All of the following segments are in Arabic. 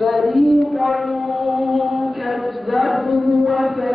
فريقا كذبوا وفريقا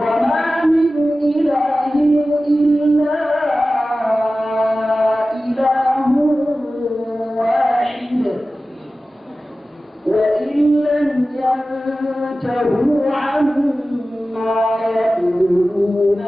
وما من إله إلا إله واحد وإن لم ينتهوا عما يقولون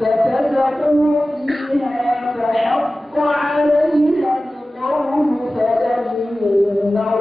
فكذبوا فيها فحق عليها القول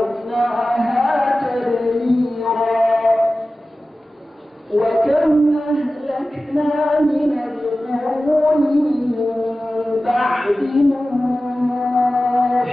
فدمرناها تدميرا وكم أهلكنا من القرون من بعد نوح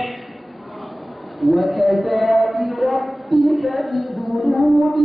وكفى بربك بذنوب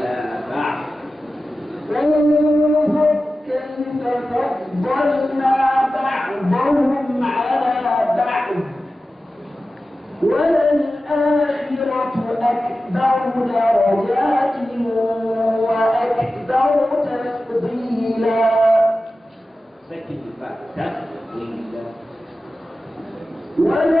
ولا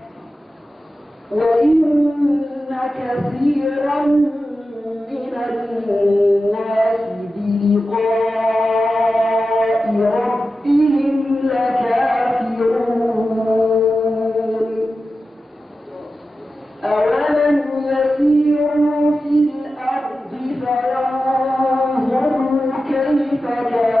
grande império é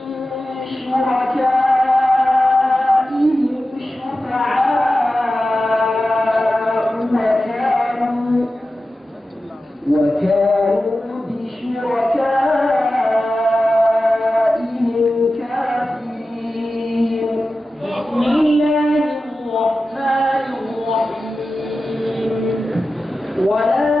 ولا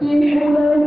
in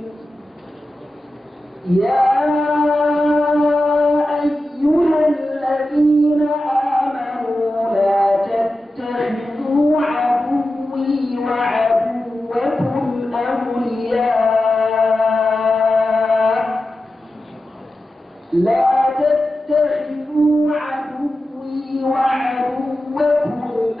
لا تتخذوا عدوي وعدوكم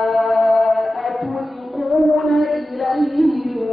أولياء تلقون إليهم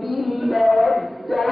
بالمودة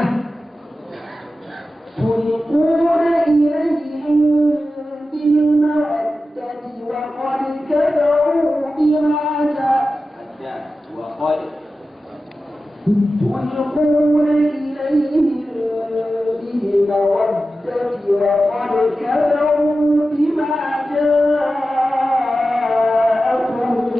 تلقون إليهم بالمودة وقد كفروا بما جاء وقد تلقون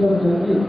شرط جميل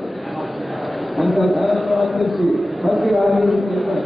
أنت الآن مع التفسير فكر عليه الكلمات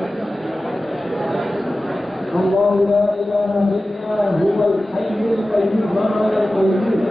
الله لا إله إلا هو الحي القيوم. ما معنى القيوم؟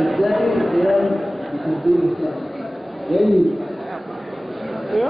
الثاني القيام بتدبير الثاني جيد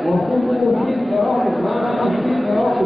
وكله في التراوح ما معنى في التراوح؟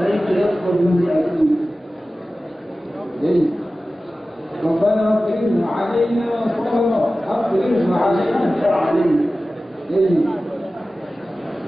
ليس يدخل من يأتيه جيد ربنا افرغ علينا افرغ علينا عليه جيد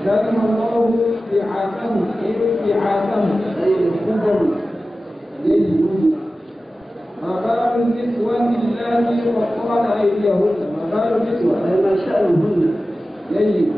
كلم الله انبعاثه انبعاثه أي الخبر جيد ما بال النسوة اللاتي قطعن أيديهن. ما بال النسوة أي ما شأنهن جيد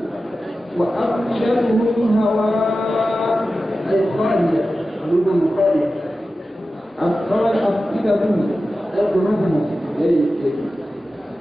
وأفئدتهم هواء أي خالية قلوبهم خالية أفقد أفئدتهم أي قلوبهم جيد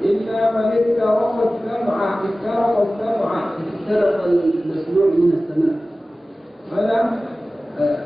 إلا من استرق السمع استرق السمع. اختلف المسموع من السماء ماذا؟ آه،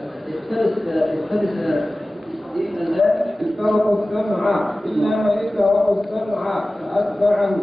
لا. استرق السمع. إلا من استرق السمع. فأتبعه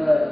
آه،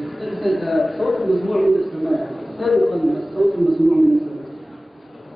يختلف آه، صوت المسموع من السماء يختلف الصوت المسموع من السماء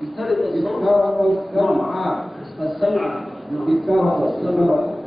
يختلف الصوت استرق السمع. السمع. نعم. استرق السمع.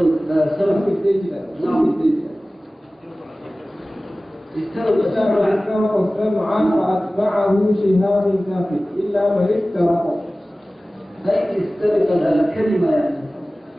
السمع في الدجلة نعم. في استرق السمع فأتبعه شهاب ثاقب إلا من استرق هذه استرق الكلمة يعني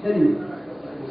كلمة.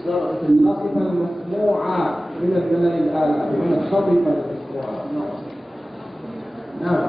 صارت النص نصف المسموع من الملأ الأعلى من الخطف نعم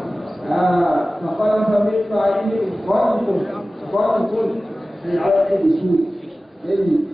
آه فخلف من بعدهم خلف خلف أي عواقب سوء جيد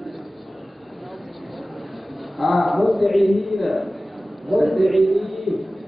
آه مدعين مدعين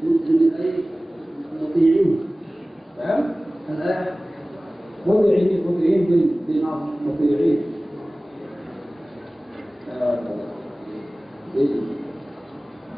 من أي مطيعين نعم الآية مطيعين آه، جيد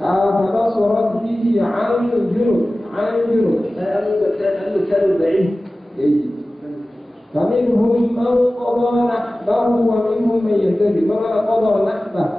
آه فبصرت به عن جنب عن جنب أي كان كان بعيد. جيد فمنهم من قضى نحبه ومنهم من ينتهي من قضى نحبه؟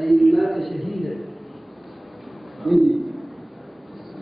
أي مات شهيدا.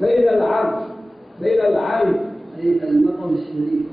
بين العرض بين العرض. أي المطر الشديد.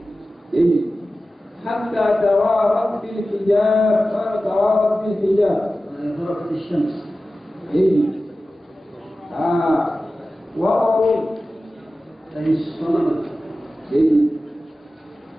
حتى توارت في الحجاب توارت في الحجاب. غرقت الشمس. جيد آه. وقروا أي الصممت جيد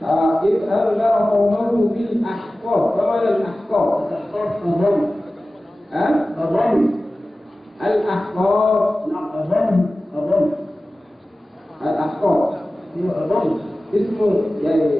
آه. إذ أنذر قومه بالأحقاب فما الأحقاب؟ الأحقاف الرمل ها؟ الرمل الأحقاب نعم الرمل الرمل الأحقاب هو الرمل اسمه يعني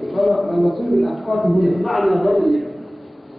المقصود بالأحقاب هنا معنى الرمل يعني.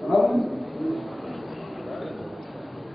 رمز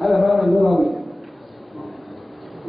هذا معنى لغوي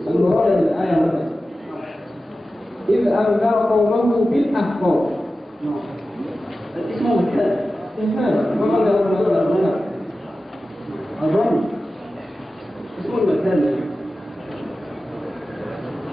المراد من الآية هنا. إذ أنذر قومه بالأحقاب نعم. كل مكان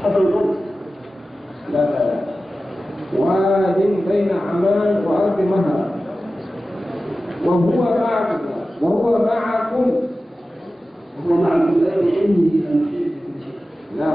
حضر القدس. لا. لا لا واد بين عمان وارض مهر. وهو معكم. وهو معكم. وهو معكم. لا عندي لا.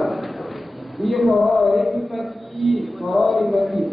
في قرار مكي قرار مكي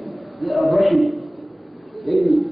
لأبعي إيه. جيد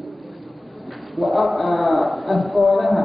وأثقالها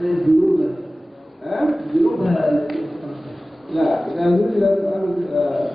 الذنوب ذنوبها لا. إذا نزلت الأرض آه،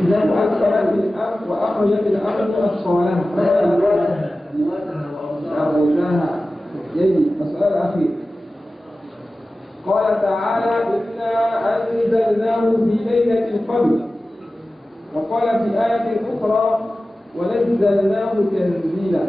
إذا وأثقلت الأرض وأخرجت الأرض أثقالها أمواتها جيد. السؤال الأخير قال تعالى إنا أنزلناه في ليلة القدر وقال في آية أخرى ونزلناه تنزيلا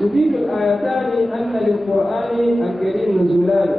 تفيد الآيتان أن للقرآن الكريم نزولان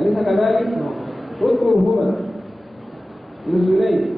أليس كذلك؟ اذكرهما نزولين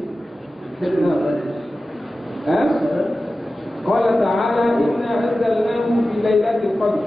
ها؟ قال تعالى إنا أنزلناه في ليلة القدر.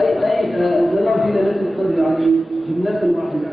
أي أي أنزلناه في ليلة القدر يعني جملة واحدة.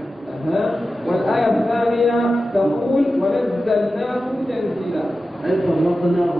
أها. والآية الثانية تقول ونزلناه تنزيلا. أي فرقناه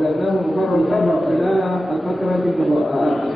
لأنه المرة الأخرى خلال الفترة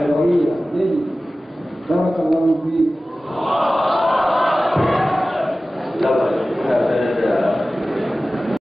النبوية بارك الله فيك.